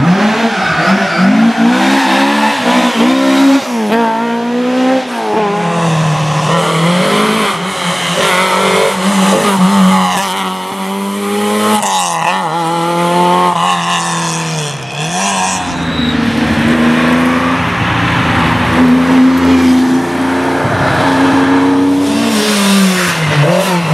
Mm-hmm.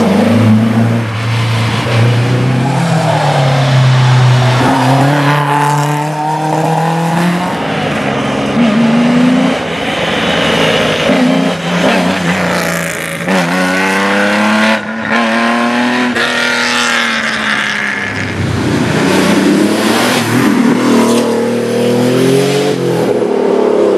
Amém.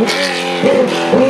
Oh, oh, oh.